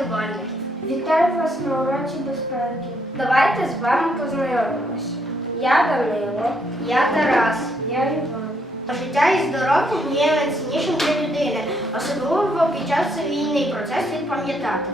рятувальників. Вітаю вас на уроці безпеки. Давайте з вами познайомимося. Я Данило, я Тарас. Я Іван. Життя і здоров'я є найціннішим для людини, особливо під час війни. Про це слід пам'ятати.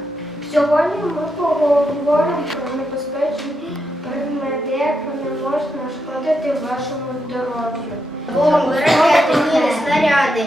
Сьогодні ми поговоримо про небезпечні предмети, як вони можуть нашкодити вашому здоров'ю. Бомби, ракети, міни, снаряди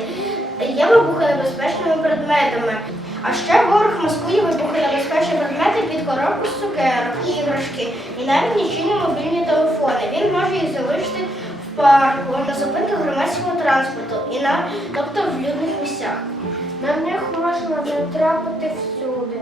є вибухонебезпечними предметами. А ще ворог маскує вибухонебезпечні предмети під коробку з цукерок, іграшки і навіть нічийні мобільні телефони. Він може їх залишити в парку, на зупинках громадського транспорту і на тобто в людних місцях. На них можна натрапити всюди.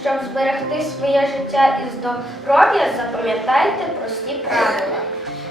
Щоб зберегти своє життя і здоров'я, запам'ятайте прості правила.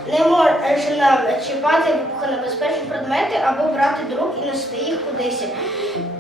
Не можна чіпати вибухонебезпечні предмети або брати до рук і нести їх кудись.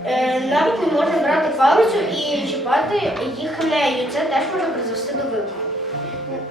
Е, Навіть не можна брати палицю і чіпати їх нею. Це теж може призвести до вибуху.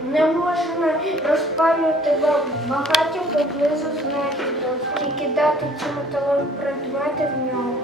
Не можна розпалювати ба- багаття поблизу знахідок і кидати ці металеві предмети в нього.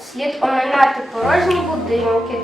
Слід оминати порожні будинки,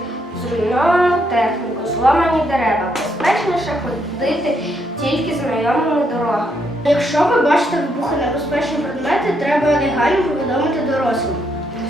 зруйновану техніку, зламані дерева. Безпечніше ходити тільки знайомими дорогами. Якщо ви бачите вибухонебезпечні предмети, треба негайно повідомити дорослим.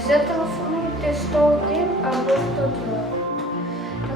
Зателефонуйте 101 або 102.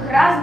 Гра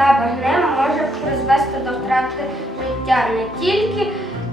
та вогнем може призвести до втрати життя не тільки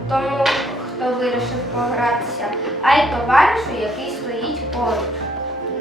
тому, хто вирішив погратися, а й товаришу, який стоїть поруч.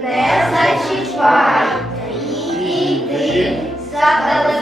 Не зачіпай, іди, зателефонуй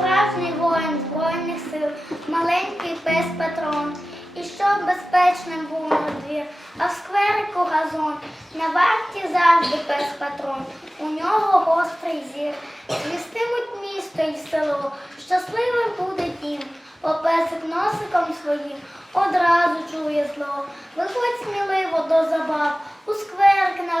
справжній воїн Збройних сил, маленький пес Патрон. І щоб безпечним був на двір, а в скверику газон. На варті завжди пес Патрон. У нього гострий зір. Звістимуть місто і село, щасливим буде дім. Бо песик носиком своїм одразу чує зло. Виходь сміливо до забав, у скверик на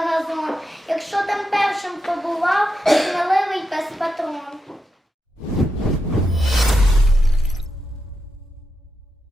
газон. Якщо там першим побував,